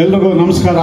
ಎಲ್ರಿಗೂ ನಮಸ್ಕಾರ.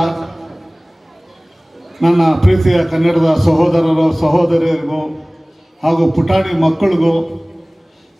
ನನ್ನ ಪ್ರೀತಿಯ ಕನ್ನಡದ ಸಹೋದರರು, ಸಹೋದರಿಯರಿಗೂ ಹಾಗೂ ಪುಟಾಣಿ ಮಕ್ಕಳಿಗೂ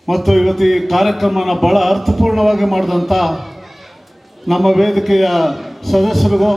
ಮತ್ತು ಇವತ್ತು ಈ ಕಾರ್ಯಕ್ರಮನ ಭಾಳ ಅರ್ಥಪೂರ್ಣವಾಗಿ ಮಾಡಿದಂಥ ನಮ್ಮ ವೇದಿಕೆಯ ಸದಸ್ಯರಿಗೂ,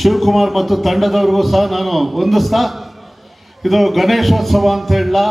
ಶಿವಕುಮಾರ್ ಮತ್ತು ತಂಡದವ್ರಿಗೂ ಸಹ ನಾನು ಹೊಂದಿಸ್ತಾ ಇದು ಗಣೇಶೋತ್ಸವ ಅಂತ ಹೇಳಲ್ಲ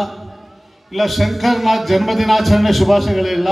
ಇಲ್ಲ ಶಂಕರ್ನಾಥ್ ಜನ್ಮದಿನಾಚರಣೆ ಶುಭಾಶಯಗಳಿಲ್ಲ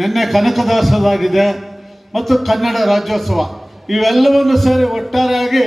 ನಿನ್ನೆ ಕನಕದಾಸದಾಗಿದೆ ಮತ್ತು ಕನ್ನಡ ರಾಜ್ಯೋತ್ಸವ. ಇವೆಲ್ಲವನ್ನು ಸೇರಿ ಒಟ್ಟಾರೆಯಾಗಿ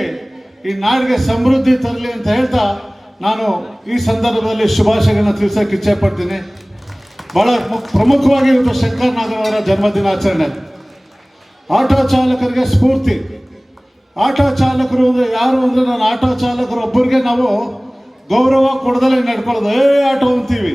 ಈ ನಾಡಿಗೆ ಸಮೃದ್ಧಿ ತರಲಿ ಅಂತ ಹೇಳ್ತಾ ನಾನು ಈ ಸಂದರ್ಭದಲ್ಲಿ ಶುಭಾಶಯಗಳನ್ನು ತಿಳಿಸೋಕೆ ಇಚ್ಛೆ ಪಡ್ತೀನಿ. ಬಹಳ ಪ್ರಮುಖವಾಗಿ ಇವತ್ತು ಶಂಕರ್ ನಾಗರವರ ಜನ್ಮದಿನಾಚರಣೆ ಆಟೋ ಚಾಲಕರಿಗೆ ಸ್ಫೂರ್ತಿ. ಆಟೋ ಚಾಲಕರು ಅಂದರೆ ಯಾರು ಅಂದರೆ ನಾನು ಆಟೋ ಚಾಲಕರು ಒಬ್ಬರಿಗೆ ನಾವು ಗೌರವ ಕೊಡದಲ್ಲೇ ನಡ್ಕೊಳ್ಳೋದು. ಏ, ಆಟೋ ಅಂತೀವಿ.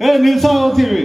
ಏ, ನಿಲ್ಸ ಅಂತೀವಿ.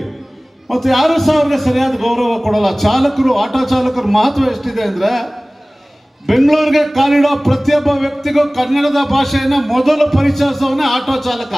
ಮತ್ತು ಯಾರು ಸಹ ಅವ್ರಿಗೆ ಸರಿಯಾದ ಗೌರವ ಕೊಡಲ್ಲ. ಚಾಲಕರು, ಆಟೋ ಚಾಲಕರ ಮಹತ್ವ ಎಷ್ಟಿದೆ ಅಂದರೆ ಬೆಂಗಳೂರಿಗೆ ಕಾಲಿಡೋ ಪ್ರತಿಯೊಬ್ಬ ವ್ಯಕ್ತಿಗೂ ಕನ್ನಡದ ಭಾಷೆಯನ್ನು ಮೊದಲು ಪರಿಚಯಿಸೋನೆ ಆಟೋ ಚಾಲಕ.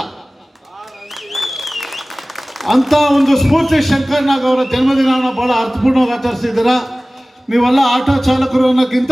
ಅಂತ ಒಂದು ಸ್ಫೂರ್ತಿ ಶಂಕರ್ನಾಗ್ ಅವರ ಜನ್ಮದಿನವನ್ನು ಬಹಳ ಅರ್ಥಪೂರ್ಣವಾಗಿ ಆಚರಿಸಿದ್ದೀರಾ? ನೀವೆಲ್ಲ ಆಟೋ ಚಾಲಕರು ಅನ್ನೋಕ್ಕಿಂತ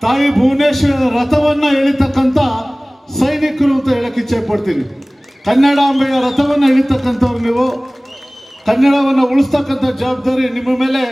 ತಾಯಿ ಭುವನೇಶ್ವರಿ ರಥವನ್ನು ಎಳಿತಕ್ಕಂಥ ಸೈನಿಕರು ಅಂತ ಹೇಳಕ್ಕೆ ಇಚ್ಛೆ ಪಡ್ತೀನಿ. ಕನ್ನಡಾಂಬೆಯ ರಥವನ್ನು ಎಳಿತಕ್ಕಂಥವ್ರು ನೀವು. ಕನ್ನಡವನ್ನು ಉಳಿಸ್ತಕ್ಕಂಥ ಜವಾಬ್ದಾರಿ ನಿಮ್ಮ ಮೇಲೆ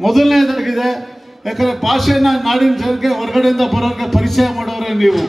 ಮೊದಲನೇದಾಗಿದೆ. ಯಾಕಂದರೆ ಭಾಷೆನ ನಾಡಿನ ಜನಕ್ಕೆ ಹೊರಗಡೆಯಿಂದ ಬರೋರಿಗೆ ಪರಿಚಯ ಮಾಡೋರೆ ನೀವು.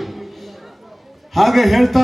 ಹಾಗೆ ಹೇಳ್ತಾ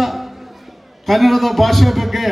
ಕನ್ನಡದ ಭಾಷೆ ಬಗ್ಗೆ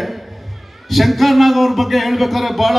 ಶಂಕರ್ನಾಗ್ ಅವ್ರ ಬಗ್ಗೆ ಹೇಳ್ಬೇಕಾದ್ರೆ ಭಾಳ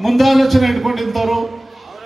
ಮುಂದಾಲೋಚನೆ ಇಟ್ಕೊಂಡಿದ್ದವರು.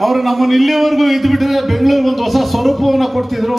ಅವರು ನಮ್ಮನ್ನು ಇಲ್ಲಿವರೆಗೂ ಇದ್ಬಿಟ್ಟಿದ್ರೆ ಬೆಂಗಳೂರಿಗೆ ಒಂದು ಹೊಸ ಸ್ವರೂಪವನ್ನು ಕೊಡ್ತಿದ್ರು.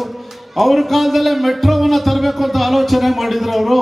ಅವ್ರ ಕಾಲದಲ್ಲೇ ಮೆಟ್ರೋವನ್ನು ತರಬೇಕು ಅಂತ ಆಲೋಚನೆ ಮಾಡಿದ್ರು ಅವರು.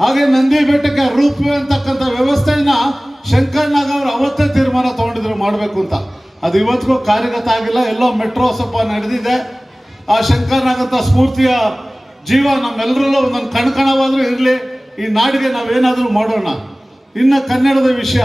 ಹಾಗೆ ನಂದಿ ಬೆಟ್ಟಕ್ಕೆ ರೂಪ್ ಅಂತಕ್ಕಂಥ ವ್ಯವಸ್ಥೆಯನ್ನ ಶಂಕರ್ನಾಗ್ ಅವರು ಅವತ್ತೇ ತೀರ್ಮಾನ ತಗೊಂಡಿದ್ರು ಮಾಡಬೇಕು ಅಂತ. ಅದು ಇವತ್ತಿಗೂ ಕಾರ್ಯಗತ ಆಗಿಲ್ಲ. ಎಲ್ಲೋ ಮೆಟ್ರೋ ಸ್ವಲ್ಪ ನಡೆದಿದೆ. ಆ ಶಂಕರನಾಗಂಥ ಸ್ಫೂರ್ತಿಯ ಜೀವ ನಮ್ಮೆಲ್ಲರಲ್ಲೂ ಒಂದೊಂದು ಕಣ್ಕಣವಾದರೂ ಇರಲಿ. ಈ ನಾಡಿಗೆ ನಾವೇನಾದರೂ ಮಾಡೋಣ. ಇನ್ನು ಕನ್ನಡದ ವಿಷಯ.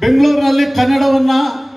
ಬೆಂಗಳೂರಿನಲ್ಲಿ ಕನ್ನಡವನ್ನು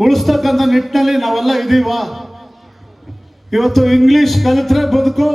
ಉಳಿಸ್ತಕ್ಕಂಥ ನಿಟ್ಟಿನಲ್ಲಿ ನಾವೆಲ್ಲ ಇದೀವ. ಇವತ್ತು ಇಂಗ್ಲಿಷ್ ಕಲಿತ್ರೆ ಬದುಕು,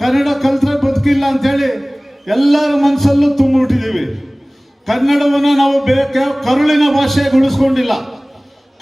ಕನ್ನಡ ಕಲಿತ್ರೆ ಬದುಕಿಲ್ಲ ಅಂತೇಳಿ ಎಲ್ಲರ ಮನಸ್ಸಲ್ಲೂ ತುಂಬಿಬಿಟ್ಟಿದ್ದೀವಿ. ಕನ್ನಡವನ್ನು ನಾವು ಬೇಕೆ ಕರುಳಿನ ಭಾಷೆಗೆ ಉಳಿಸ್ಕೊಂಡಿಲ್ಲ.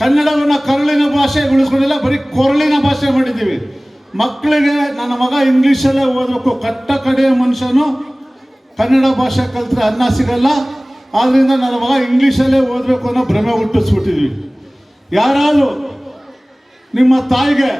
ಕನ್ನಡವನ್ನು ಕರುಳಿನ ಭಾಷೆ ಉಳಿಸ್ಕೊಂಡಿಲ್ಲ, ಬರೀ ಕೊರಳಿನ ಭಾಷೆ ಮಾಡಿದ್ದೀವಿ. ಮಕ್ಕಳಿಗೆ, ನನ್ನ ಮಗ ಇಂಗ್ಲೀಷಲ್ಲೇ ಓದಬೇಕು, ಕಟ್ಟ ಕಡೆಯ ಮನುಷ್ಯನು ಕನ್ನಡ ಭಾಷೆ ಕಲಿತ್ರೆ ಅನ್ನ ಸಿಗಲ್ಲ. ಆದ್ದರಿಂದ ನನ್ನ ಮಗ ಇಂಗ್ಲೀಷಲ್ಲೇ ಓದಬೇಕು ಅನ್ನೋ ಭ್ರಮೆ ಹುಟ್ಟಿಸ್ಬಿಟ್ಟಿದ್ವಿ. ಯಾರಾದರೂ ನಿಮ್ಮ ತಾಯಿಗೆ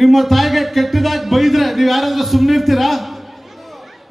ನಿಮ್ಮ ತಾಯಿಗೆ ಕೆಟ್ಟದಾಗಿ ಬೈದ್ರೆ ನೀವು ಯಾರಾದರೂ ಸುಮ್ಮನೆ ಇರ್ತೀರಾ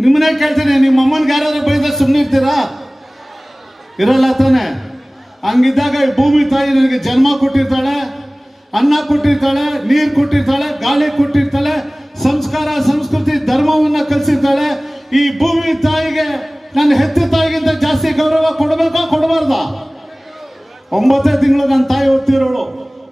ನಿಮ್ಮನ್ನೇ ಕೇಳ್ತೀನಿ ನಿಮ್ಮ ಅಮ್ಮನಿಗೆ ಯಾರಾದರೂ ಬೈದ್ರೆ ಸುಮ್ಮನೆ ಇರ್ತೀರಾ ಇರಲ್ಲ ತಾನೆ. ಹಂಗಿದ್ದಾಗ ಭೂಮಿ ತಾಯಿ ನನಗೆ ಜನ್ಮ ಕೊಟ್ಟಿರ್ತಾಳೆ, ಅನ್ನ ಕೊಟ್ಟಿರ್ತಾಳೆ, ನೀರು ಕೊಟ್ಟಿರ್ತಾಳೆ, ಗಾಳಿ ಕೊಟ್ಟಿರ್ತಾಳೆ, ಸಂಸ್ಕಾರ, ಸಂಸ್ಕೃತಿ, ಧರ್ಮವನ್ನ ಕಲಿಸಿರ್ತಾಳೆ. ಈ ಭೂಮಿ ತಾಯಿಗೆ ನನ್ನ ಹೆತ್ತ ತಾಯಿಗಿಂತ ಜಾಸ್ತಿ ಗೌರವ ಕೊಡಬೇಕಾ, ಕೊಡಬಾರ್ದ? ಒಂಬತ್ತೇ ತಿಂಗಳು ನನ್ನ ತಾಯಿ ಓದ್ತಿರೋಳು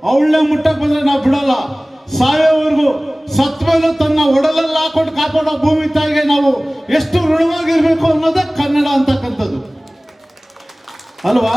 ಅವಳನ್ನೇ ಮುಟ್ಟಕ್ಕೆ ಬಂದ್ರೆ ನಾವು ಬಿಡಲ್ಲ. ಸಾಯೋವರೆಗೂ ಸತ್ ತನ್ನ ಒಡಲಲ್ಲಿ ಹಾಕೊಂಡು ಕಾಪಾಡೋ ಭೂಮಿ ತಾಯಿಗೆ ನಾವು ಎಷ್ಟು ಋಣವಾಗಿರ್ಬೇಕು ಅನ್ನೋದೇ ಕನ್ನಡ ಅಂತಕ್ಕಂಥದ್ದು. ಅಲ್ವಾ?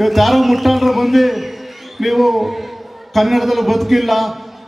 ಇವತ್ತು ಯಾರೋ ಮುಟ್ಟಾಡ್ರು ಬಂದು ನೀವು ಕನ್ನಡದಲ್ಲಿ ಬದುಕಿಲ್ಲ.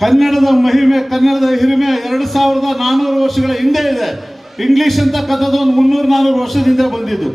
ಕನ್ನಡದ ಮಹಿಮೆ, ಕನ್ನಡದ ಹಿರಿಮೆ ಎರಡು ಸಾವಿರದ ನಾನ್ನೂರು ವರ್ಷಗಳ ಹಿಂದೆ ಇದೆ. ಇಂಗ್ಲಿಷ್ ಕಥದ ಒಂದು ಮುನ್ನೂರು ನಾನ್ನೂರು ವರ್ಷದಿಂದ ಬಂದಿದ್ದು.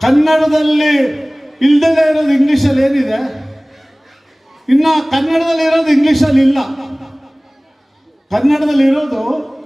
ಕನ್ನಡದಲ್ಲಿ ಇಲ್ದಲೇ ಇರೋದು ಇಂಗ್ಲೀಷಲ್ಲಿ ಏನಿದೆ? ಇನ್ನು ಕನ್ನಡದಲ್ಲಿ ಇರೋದು ಇಂಗ್ಲೀಷಲ್ಲಿ ಇಲ್ಲ. ಕನ್ನಡದಲ್ಲಿ ಇರೋದು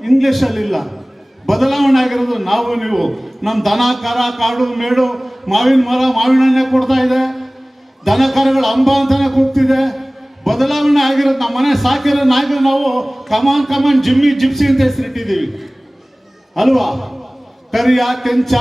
ಇಂಗ್ಲೀಷಲ್ಲಿ ಇಲ್ಲ. ಬದಲಾವಣೆ ಆಗಿರೋದು ನಾವು, ನೀವು. ನಮ್ಮ ದನ, ಕರ, ಕಾಡು, ಮೇಡು, ಮಾವಿನ ಮರ ಮಾವಿನ ಹಣ್ಣೆ ಕೊಡ್ತಾ ಇದೆ. ದನ, ಕರಗಳು ಅಂಬ ಅಂತಾನೆ ಕೂಗ್ತಿದೆ ಬದಲಾವಣೆ ಆಗಿರೋದು ನಮ್ಮ ಮನೆ ಸಾಕಿರೋ ನಾಯಿಗಳು ನಾವು ಕಮಾನ್ ಕಮಾನ್ ಜಿಮ್ಮಿ, ಜಿಪ್ಸಿ ಅಂತ ಹೆಸರಿಟ್ಟಿದ್ದೀವಿ. ಅಲ್ವಾ? ಕರಿಯ, ಕೆಂಚ,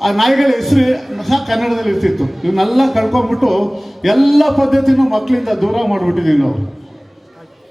ಆ ನಾಯಿಗಳ ಹೆಸರು ಸಹ ಕನ್ನಡದಲ್ಲಿ ಇರ್ತಿತ್ತು. ಇವನ್ನೆಲ್ಲ ಕಳ್ಕೊಂಡ್ಬಿಟ್ಟು ಎಲ್ಲ ಪದ್ಧತಿನೂ ಮಕ್ಕಳಿಂದ ದೂರ ಮಾಡಿಬಿಟ್ಟಿದ್ದೀವಿ ನಾವು.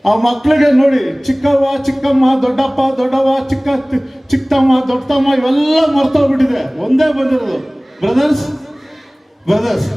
ಆ ಮಕ್ಕಳಿಗೆ ನೋಡಿ, ಚಿಕ್ಕವ್ವ, ಚಿಕ್ಕಮ್ಮ, ದೊಡ್ಡಪ್ಪ, ದೊಡ್ಡವ್ವ, ಚಿಕ್ಕ ಚಿಕ್ಕಮ್ಮ ದೊಡ್ಡಮ್ಮ ಇವೆಲ್ಲ ಮರ್ತೋಗ್ಬಿಟ್ಟಿದೆ. ಒಂದೇ ಬಂದಿರೋದು. ಬ್ರದರ್ಸ್ ಬ್ರದರ್ಸ್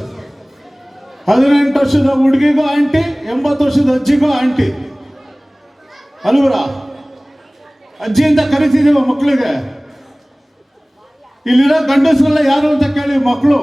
ಹದಿನೆಂಟು ವರ್ಷದ ಹುಡುಗಿಗೂ ಆಂಟಿ, ಎಂಬತ್ತು ವರ್ಷದ ಅಜ್ಜಿಗೂ ಆಂಟಿ. ಅಲ್ವರ? ಅಜ್ಜಿ ಅಂತ ಕರಿತಿದೀವ ಮಕ್ಕಳಿಗೆ ಇಲ್ಲಿರೋ ಗಂಡಸರೆಲ್ಲ ಯಾರು ಅಂತ ಕೇಳಿ ಮಕ್ಕಳು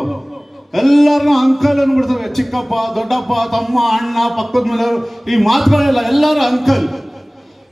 ಎಲ್ಲರನ್ನೂ ಅಂಕಲ್ ಬಿಡ್ತಾರೆ ಚಿಕ್ಕಪ್ಪ, ದೊಡ್ಡಪ್ಪ, ತಮ್ಮ, ಅಣ್ಣ, ಪಕ್ಕದ ಮನೆಯವರು. ಈ ಮಾತುಗಳೆಲ್ಲ ಎಲ್ಲರೂ ಅಂಕಲ್.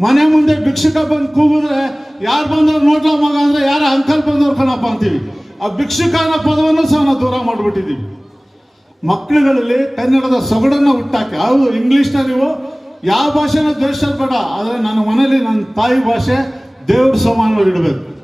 ಮನೆ ಮುಂದೆ ಭಿಕ್ಷುಕ ಬಂದು ಕೂಗಿದ್ರೆ ಯಾರು ಬಂದವ್ರು ನೋಡ್ಲ ಮಗ ಅಂದ್ರೆ ಯಾರ ಅಂಕಲ್ ಬಂದವ್ರು ಕಣಪ್ಪ ಅಂತೀವಿ. ಆ ಭಿಕ್ಷುಕ ಅನ್ನೋ ಪದವನ್ನು ಸಹ ನಾವು ದೂರ ಮಾಡಿಬಿಟ್ಟಿದ್ದೀವಿ. ಮಕ್ಕಳುಗಳಲ್ಲಿ ಕನ್ನಡದ ಸೊಗಡನ್ನು ಹುಟ್ಟಾಕಿ. ಹೌದು, ಇಂಗ್ಲೀಷ್ನ ನೀವು. ಯಾವ ಭಾಷೆನ ದ್ವೇಷಿಸೋದು ಬೇಡ. ಆದರೆ ನನ್ನ ಮನೇಲಿ ನನ್ನ ತಾಯಿ ಭಾಷೆ ದೇವ್ರ ಸಮಾನವಾಗಿ ಇಡಬೇಕು.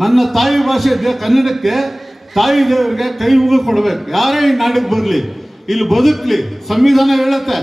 ನನ್ನ ತಾಯಿ ಭಾಷೆ ಕನ್ನಡಕ್ಕೆ ತಾಯಿ ದೇವರಿಗೆ ಕೈ ಮುಗಿ ಕೊಡಬೇಕು. ಯಾರೇ ಈ ನಾಡಿಗೆ ಬರಲಿ, ಇಲ್ಲಿ ಬದುಕಲಿ, ಸಂವಿಧಾನ ಹೇಳುತ್ತೆ.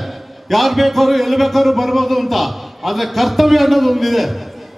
ಯಾರು ಬೇಕಾದ್ರು, ಎಲ್ಲಿ ಬೇಕಾದ್ರು ಬರ್ಬೋದು ಅಂತ. ಆದರೆ ಕರ್ತವ್ಯ ಅನ್ನೋದು ಒಂದಿದೆ.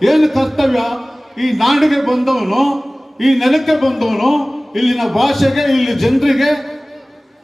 ಏನು ಕರ್ತವ್ಯ? ಈ ನಾಡಿಗೆ ಬಂದವನು, ಈ ನೆಲಕ್ಕೆ ಬಂದವನು, ಇಲ್ಲಿನ ಭಾಷೆಗೆ, ಇಲ್ಲಿ ಜನರಿಗೆ,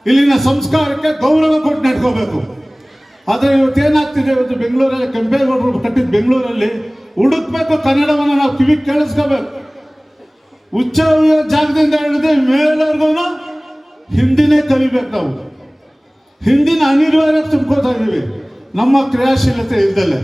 ಇಲ್ಲಿನ ಸಂಸ್ಕಾರಕ್ಕೆ ಗೌರವ ಕೊಟ್ಟು ನಡ್ಕೋಬೇಕು. ಆದರೆ ಇವತ್ತು ಏನಾಗ್ತಿದೆ ಇವತ್ತು ಬೆಂಗಳೂರಲ್ಲಿ, ಕೆಂಪೇಗೌಡರು ಕಟ್ಟಿದ ಬೆಂಗಳೂರಲ್ಲಿ, ಹುಡುಕ್ಬೇಕು ಕನ್ನಡವನ್ನು ನಾವು ಕಿವಿ ಕೇಳಿಸ್ಕೋಬೇಕು. ಉಚ್ಚ ಜಾಗದಿಂದ ಹೇಳಿದ್ರೆ ಮೇಲರ್ಗೂ ಹಿಂದಿನೇ ಕಲಿಬೇಕು ನಾವು. ಹಿಂದಿನ ಅನಿವಾರ್ಯ ತುಂಬ್ಕೋತಾ ಇದ್ದೀವಿ. ನಮ್ಮ ಕ್ರಿಯಾಶೀಲತೆ ಇಲ್ದಲ್ಲೇ.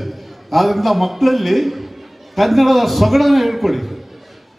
ಆದ್ದರಿಂದ ಮಕ್ಕಳಲ್ಲಿ ಕನ್ನಡದ ಸೊಗಡನ್ನು ಹೇಳ್ಕೊಡಿ.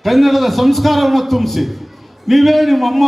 ಕನ್ನಡದ ಸಂಸ್ಕಾರವನ್ನು ತುಂಬಿಸಿ. ನೀವೇ ನಿಮ್ಮಮ್ಮ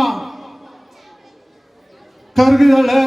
ಕರಗಿದ್ದಾಳೆ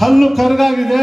ಹಲ್ಲು ಕರಗಾಗಿದೆ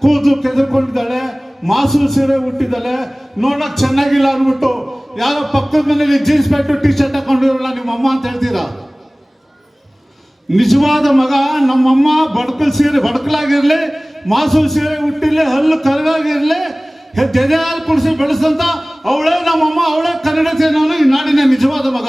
ಕೂದಲು ಕೆದರ್ಕೊಂಡಿದ್ದಾಳೆ ಮಾಸು ಸೀರೆ ಹುಟ್ಟಿದ್ದಾಳೆ ನೋಡೋಕೆ ಚೆನ್ನಾಗಿಲ್ಲ ಅಂದ್ಬಿಟ್ಟು ಯಾರೋ ಪಕ್ಕದ ಜೀನ್ಸ್ ಪ್ಯಾಂಟು ಟಿ ಶರ್ಟ್ ಹಾಕೊಂಡಿರಲ್ಲ ನಿಮ್ಮ ಅಮ್ಮ ಅಂತ ಹೇಳ್ತೀರಾ? ನಿಜವಾದ ಮಗ, ನಮ್ಮಮ್ಮ ಬಡಕಲ್ ಸೀರೆ, ಬಡಕಲಾಗಿರಲಿ ಮಾಸೂರು ಸೀರೆ ಹುಟ್ಟಿರ್ಲಿ ಹಲ್ಲು ಕರಗಾಗಿರ್ಲಿ ಜದೆ ಹಾಲು ಕುಡಿಸಿ ಬೆಳೆಸಂತ ಅವಳೇ ನಮ್ಮಮ್ಮ, ಅವಳೇ ಕನ್ನಡತೆ ನಾನು ಈ ನಾಡಿನ ನಿಜವಾದ ಮಗ.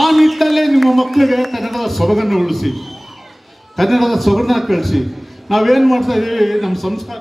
ಆ ನಿಟ್ಟಲ್ಲೇ ನಿಮ್ಮ ಮಕ್ಕಳಿಗೆ ಕನ್ನಡದ ಸೊಬಗನ್ನು ಉಳಿಸಿ, ಕನ್ನಡದ ಸೊಗಡನ್ನ ಕಳಿಸಿ ನಾವೇನು ಮಾಡ್ತಾ ಇದ್ದೀವಿ ನಮ್ಮ ಸಂಸ್ಕಾರ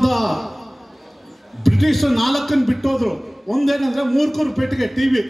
ತೋರಿಸುವಂಥ ಬ್ರಿಟಿಷರು ನಾಲ್ಕನ್ನು ಬಿಟ್ಟೋದ್ರು. ಒಂದೇನಂದ್ರೆ ಮೂರ್ಕೂರು ಪೇಟೆಗೆ ಟಿವಿ.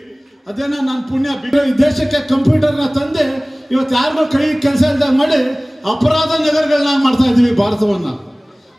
ಅದೇನೋ ನನ್ನ ಪುಣ್ಯ. ಬಿಡೋ, ಈ ದೇಶಕ್ಕೆ ಕಂಪ್ಯೂಟರ್ನ ತಂದೆ ಇವತ್ತು ಯಾರಿಗೂ ಕೈ ಕೆಲಸ ಇಲ್ದಾಗ ಮಾಡಿ ಅಪರಾಧ ನಗರಗಳನ್ನ ಮಾಡ್ತಾ ಇದ್ದೀವಿ ಭಾರತವನ್ನು.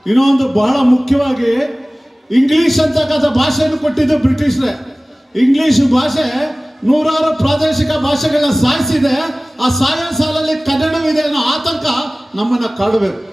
ಇನ್ನೊಂದು ಬಹಳ ಮುಖ್ಯವಾಗಿ ಇಂಗ್ಲಿಷ್ ಅಂತಕ್ಕಂಥ ಭಾಷೆಯನ್ನು ಕೊಟ್ಟಿದ್ದು ಬ್ರಿಟಿಷರೇ. ಇಂಗ್ಲಿಷ್ ಭಾಷೆ ನೂರಾರು ಪ್ರಾದೇಶಿಕ ಭಾಷೆಗಳನ್ನ ಸಾಯಿಸಿದೆ. ಆ ಸಾಯೋ ಸಾಲಲ್ಲಿ ಕನ್ನಡವಿದೆ ಅನ್ನೋ ಆತಂಕ ನಮ್ಮನ್ನ ಕಾಡಬೇಕು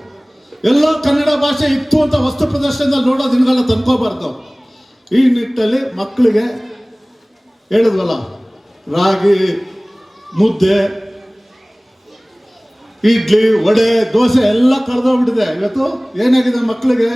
ಎಲ್ಲೋ ಕನ್ನಡ ಭಾಷೆ ಇತ್ತು ಅಂತ ವಸ್ತು ಪ್ರದರ್ಶನದಲ್ಲಿ ನೋಡೋ ದಿನಗಳನ್ನ ತಂದ್ಕೋಬಾರ್ದು. ಈ ನಿಟ್ಟಲ್ಲಿ ಮಕ್ಕಳಿಗೆ ಹೇಳಿದ್ವಲ್ಲ, ರಾಗಿ, ಮುದ್ದೆ, ಇಡ್ಲಿ, ವಡೆ, ದೋಸೆ ಎಲ್ಲ ಕಳೆದೋಗ್ಬಿಟ್ಟಿದೆ ಇವತ್ತು ಏನಾಗಿದೆ ಮಕ್ಕಳಿಗೆ?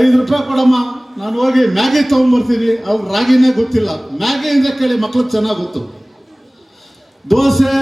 ಐದು ರೂಪಾಯಿ ಕೊಡಮ್ಮ, ನಾನು ಹೋಗಿ ಮ್ಯಾಗಿ ತೊಗೊಂಬರ್ತೀನಿ ಅವ್ರು ರಾಗಿನೇ ಗೊತ್ತಿಲ್ಲ. ಮ್ಯಾಗಿ ಅಂದರೆ ಕೇಳಿ ಮಕ್ಳಿಗೆ ಚೆನ್ನಾಗಿ ಗೊತ್ತು. ದೋಸೆ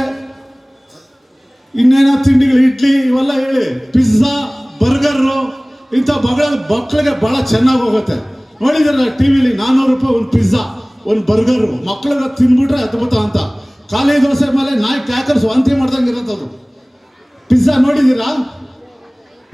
ಇನ್ನೇನೋ ತಿಂಡಿಗಳು, ಇಡ್ಲಿ, ಇವೆಲ್ಲ ಹೇಳಿ. ಪಿಜ್ಜಾ ಬರ್ಗರು ಇಂಥ ಬಗಳ ಮಕ್ಕಳಿಗೆ ಭಾಳ ಚೆನ್ನಾಗಿ ಹೋಗುತ್ತೆ. ನೋಡಿದ್ರಲ್ಲ ಟಿ ವಿಲಿ ನಾನ್ನೂರು ರೂಪಾಯಿ ಒಂದು ಪಿಜ್ಜಾ ಒಂದು ಬರ್ಗರು ಮಕ್ಕಳಿಗೆ ತಿಂದ್ಬಿಟ್ರೆ ಅದ್ಭುತ ಅಂತ. ಖಾಲಿ ದೋಸೆ ಮೇಲೆ ನಾಯಿ ಕ್ಯಾಕರ್ಸ್ ವಾಂತಿ ಮಾಡ್ದಂಗೆ ಅದು. ಪಿಜ್ಜಾ ನೋಡಿದ್ದೀರಾ?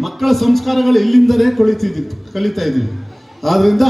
ಮಕ್ಕಳ ಸಂಸ್ಕಾರಗಳು ಇಲ್ಲಿಂದಲೇ ಕಲಿತಿದ್ದಿತ್ತು ಕಲಿತಾ ಇದ್ದೀವಿ. ಆದ್ರಿಂದ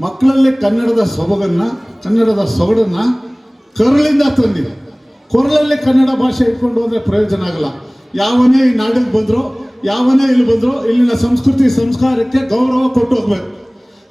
ಮಕ್ಕಳಲ್ಲಿ ಕನ್ನಡದ ಸೊಬಗನ್ನ, ಕನ್ನಡದ ಸೊಗಡನ್ನು ಕರುಳಿಂದ ತಂದಿದೆ. ಕೊರಳಲ್ಲಿ ಕನ್ನಡ ಭಾಷೆ ಇಟ್ಕೊಂಡು ಹೋದ್ರೆ ಪ್ರಯೋಜನ ಆಗಲ್ಲ. ಯಾವನೇ ಈ ನಾಡಿಗೆ ಬಂದ್ರು, ಯಾವನೇ ಇಲ್ಲಿ ಬಂದ್ರು, ಇಲ್ಲಿನ ಸಂಸ್ಕೃತಿ, ಸಂಸ್ಕಾರಕ್ಕೆ ಗೌರವ ಕೊಟ್ಟು ಹೋಗ್ಬೇಕು.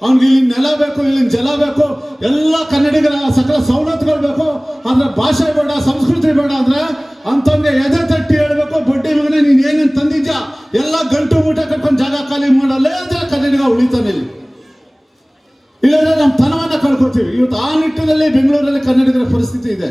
ಅವ್ನಿಗೆ ಇಲ್ಲಿ ನೆಲ ಬೇಕು, ಇಲ್ಲಿನ ಜಲ ಬೇಕು, ಎಲ್ಲ ಕನ್ನಡಿಗರ ಸಕಲ ಸವಲತ್ತುಗಳು ಬೇಕು. ಆದರೆ ಭಾಷೆ ಬೇಡ, ಸಂಸ್ಕೃತಿ ಬೇಡ ಅಂದರೆ ಅಂತವ್ನಿಗೆ ಎದೆ ತಟ್ಟಿ ಹೇಳ್ಬೇಕು, ಬಡ್ಡಿ ಮಗನೇ, ನೀನು ಏನೇನು ತಂದಿದ್ಯಾ? ಎಲ್ಲ ಗಂಟು ಮೂಟ ಕಟ್ಕೊಂಡು ಜಾಗ ಖಾಲಿ ಮಾಡಲ್ಲೇ ಅಂದರೆ ಕನ್ನಡಿಗ ಉಳಿತಾನೆ ಇಲ್ಲಿ. ಇಲ್ಲದ್ರೆ ನಮ್ಮ ತನವನ್ನು ಕಳ್ಕೊತೀವಿ. ಇವತ್ತು ಆ ನಿಟ್ಟಿನಲ್ಲಿ ಬೆಂಗಳೂರಲ್ಲಿ ಕನ್ನಡಿಗರ ಪರಿಸ್ಥಿತಿ ಇದೆ.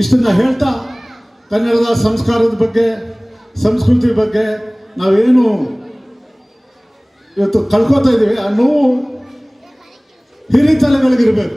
ಇಷ್ಟನ್ನ ಹೇಳ್ತಾ ಕನ್ನಡದ ಸಂಸ್ಕಾರದ ಬಗ್ಗೆ, ಸಂಸ್ಕೃತಿ ಬಗ್ಗೆ ನಾವೇನು ಇವತ್ತು ಕಳ್ಕೊತಾ ಇದ್ದೀವಿ. ಆ ನೋವು ಹಿರಿತಲೆಗಳಿಗಿರ್ಬೇಕು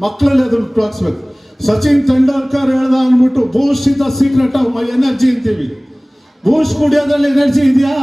ಮಕ್ಕಳಲ್ಲಿ ಅದನ್ನು ಟಾಕ್ಸ್ಬೇಕು ಸಚಿನ್ ತೆಂಡೂಲ್ಕರ್ ಹೇಳ್ದ ಅಂದ್ಬಿಟ್ಟು Boost is the secret of my energy ಅಂತೀವಿ. ಬೂಸ್ಟ್ ಕುಡಿಯೋದ್ರಲ್ಲಿ ಎನರ್ಜಿ ಇದೆಯಾ?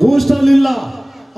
ಬೂಸ್ಟ್ ಅಲ್ಲಿ ಇಲ್ಲ.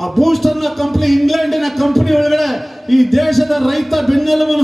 ಆ ಬೂಸ್ಟ್ ಅನ್ನೋ ಕಂಪನಿ ಇಂಗ್ಲೆಂಡಿನ ಕಂಪ್ನಿ ಒಳಗಡೆ ಈ ದೇಶದ ರೈತ ಬೆನ್ನೆಲುಬು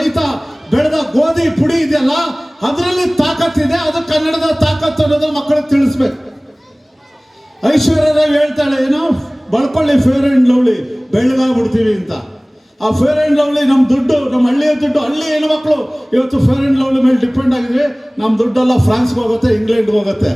ರೈತ ಬೆಳೆದ ಗೋಧಿ ಪುಡಿ ಇದೆಯಲ್ಲ, ಅದರಲ್ಲಿ ತಾಕತ್ತಿದೆ ಅದು ಕನ್ನಡದ ತಾಕತ್ತು ಅನ್ನೋದು ಮಕ್ಕಳಿಗೆ ತಿಳಿಸ್ಬೇಕು. ಐಶ್ವರ್ಯ ರಾವ್ ಹೇಳ್ತಾಳೆ, ಏನು? ಬಳ್ಕೊಳ್ಳಿ ಫೇರ್ ಅಂಡ್ ಲವ್ಲಿ ಬೆಳಗಾಗ್ಬಿಡ್ತೀವಿ ಅಂತ. ಆ ಫೇರ್ ಅಂಡ್ ಲವ್ಲಿ ನಮ್ಮ ದುಡ್ಡು ನಮ್ಮ ಹಳ್ಳಿಯ ದುಡ್ಡು, ಹಳ್ಳಿ ಮಕ್ಕಳು ಇವತ್ತು ಫೇರ್ ಅಂಡ್ ಲವ್ಲಿ ಮೇಲೆ ಡಿಪೆಂಡ್ ಆಗಿದ್ವಿ. ನಮ್ಮ ದುಡ್ಡೆಲ್ಲ ಫ್ರಾನ್ಸ್ಗೆ ಹೋಗುತ್ತೆ, ಇಂಗ್ಲೆಂಡ್ಗೆ ಹೋಗುತ್ತೆ.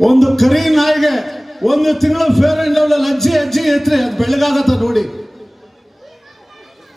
ಒಂದು ಕರಿ ನಾಯಿಗೆ ಒಂದು ತಿಂಗಳು ಫೇರ್ ಅಂಡ್ ಲವ್ಲಿ ಅಜ್ಜಿ ಅಜ್ಜಿ ಎತ್ರಿ ಅದು ಬೆಳಗಾಗತ್ತೆ ನೋಡಿ.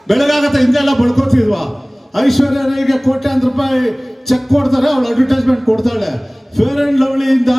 ಬೆಳಗಾಗತ್ತೆ ಹಿಂದೆಲ್ಲ ಬಳ್ಕೋತಿದ್ವಾ? ಐಶ್ವರ್ಯ ರೈಗೆ ಕೋಟ್ಯಾಂತರ ರೂಪಾಯಿ ಚೆಕ್ ಕೊಡ್ತಾರೆ, ಅವಳು ಅಡ್ವರ್ಟೈಸ್ಮೆಂಟ್ ಕೊಡ್ತಾಳೆ. ಫೇರ್ ಆ್ಯಂಡ್ ಲವ್ಲಿಯಿಂದ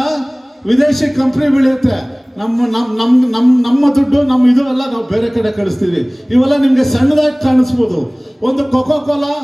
ವಿದೇಶಿ ಕಂಪ್ನಿ ಬೆಳೆಯುತ್ತೆ. ನಮ್ಮ ನಮ್ಮ ನಮ್ಮ ನಮ್ಮ ನಮ್ಮ ದುಡ್ಡು, ನಮ್ಮ ಇದು ಎಲ್ಲ ನಾವು ಬೇರೆ ಕಡೆ ಕಳಿಸ್ತೀವಿ. ಇವೆಲ್ಲ ನಿಮಗೆ ಸಣ್ಣದಾಗಿ ಕಾಣಿಸ್ಬೋದು. ಒಂದು ಕೊಕೋ ಕೋಲಾ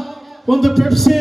ಒಂದು ಪೆಪ್ಸಿ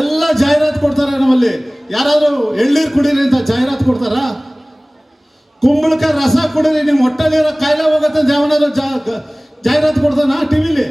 ಎಲ್ಲ ಜಾಹೀರಾತು ಕೊಡ್ತಾರೆ ನಮ್ಮಲ್ಲಿ. ಯಾರಾದರೂ ಎಳ್ನೀರು ಕುಡೀರಿ ಅಂತ ಜಾಹೀರಾತು ಕೊಡ್ತಾರಾ? ಕುಂಬಳಕಾಯಿ ರಸ ಕುಡೀರಿ ನಿಮ್ಮ ಹೊಟ್ಟೆಲಿರೋ ಕಾಯಿಲೆ ಹೋಗುತ್ತೆ ಯಾವನಾದ್ರು ಜಾ ಜಾಹೀರಾತು ಕೊಡ್ತಾನ ಟಿವಿಲಿ?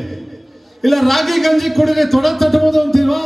ಇಲ್ಲ ರಾಗಿ ಗಂಜಿ ಕುಡಿದ್ರೆ ತೊಡ ತಟ್ಟಬಹುದು ಅಂತೀಲ್ವಾ?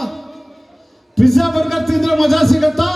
ಪಿಜ್ಜಾ, ಬರ್ಗರ್ ತಿಂದ್ರೆ ಮಜಾ ಸಿಗತ್ತಾ?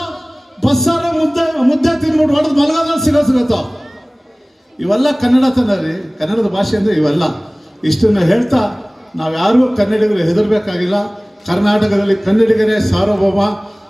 ಬಸ್ಸಾರ ಮುದ್ದೆ ಮುದ್ದೆ ತಿನ್ಬಿಟ್ಟು ಹೊಡೆದು ಮಲಗೋದ್ರಲ್ಲಿ ಸಿಗೋ ಸಿಗತ್ತೋ? ಇವೆಲ್ಲ ಕನ್ನಡ ರೀ ಕನ್ನಡದ ಭಾಷೆ ಅಂದರೆ ಇವೆಲ್ಲ. ಇಷ್ಟನ್ನ ಹೇಳ್ತಾ ನಾವು ಯಾರಿಗೂ ಕನ್ನಡಿಗರು ಹೆದರ್ಬೇಕಾಗಿಲ್ಲ. ಕರ್ನಾಟಕದಲ್ಲಿ ಕನ್ನಡಿಗರೇ ಸಾರ್ವಭೌಮ.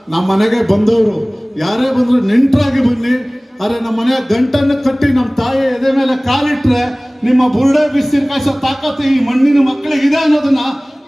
ನಮ್ಮ ಮನೆಗೆ ಬಂದವರು ಯಾರೇ ಬಂದರೂ ನೆಂಟರಾಗಿ ಬನ್ನಿ. ಆದರೆ ನಮ್ಮ ಮನೆಯ ಗಂಟನ್ನು ಕಟ್ಟಿ ನಮ್ಮ ತಾಯಿ ಎದೆ ಮೇಲೆ ಕಾಲಿಟ್ರೆ ನಿಮ್ಮ ಬುರುಡೆ ಬಿಸಿರು ಕಾಯಿಸೋ ತಾಕತ್ತು ಈ ಮಣ್ಣಿನ ಮಕ್ಕಳಿಗೆ ಇದೆ ಅನ್ನೋದನ್ನ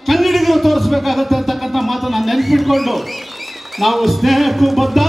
ಕನ್ನಡಿಗರು ತೋರಿಸ್ಬೇಕಾಗತ್ತೆ ಅಂತಕ್ಕಂಥ ಮಾತನ್ನ ನೆನಪಿಟ್ಕೊಂಡು ನಾವು ಸ್ನೇಹಕ್ಕೂ ಬದ್ಧ,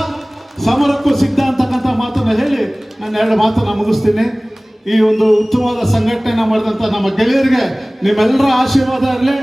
ಸಮರಕ್ಕೂ ಸಿದ್ಧ ಅಂತಕ್ಕಂಥ ಮಾತನ್ನ ಹೇಳಿ ನಾನು ಎರಡು ಮಾತನ್ನ ಮುಗಿಸ್ತೀನಿ. ಈ ಒಂದು ಉತ್ತಮವಾದ ಸಂಘಟನೆ ಮಾಡಿದಂಥ ನಮ್ಮ ಗೆಳೆಯರಿಗೆ ನಿಮ್ಮೆಲ್ಲರ ಆಶೀರ್ವಾದ ಇರಲಿ.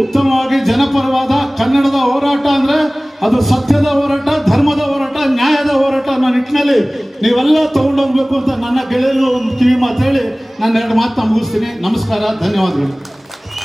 ಉತ್ತಮವಾಗಿ ಜನಪರವಾದ ಕನ್ನಡದ ಹೋರಾಟ ಅಂದ್ರೆ ಅದು ಸತ್ಯದ ಹೋರಾಟ, ಧರ್ಮದ ಹೋರಾಟ, ನ್ಯಾಯದ ಹೋರಾಟ ಅನ್ನೋ ನಿಟ್ಟಿನಲ್ಲಿ ನೀವೆಲ್ಲ ತಗೊಂಡೋಗ್ಬೇಕು ಅಂತ ನನ್ನ ಗೆಳೆಯರು ಒಂದು ಕಿವಿ ಮಾತು ಹೇಳಿ ನಾನು ಎರಡು ಮಾತನ್ನ ಮುಗಿಸ್ತೀನಿ. ನಮಸ್ಕಾರ ಧನ್ಯವಾದಗಳು.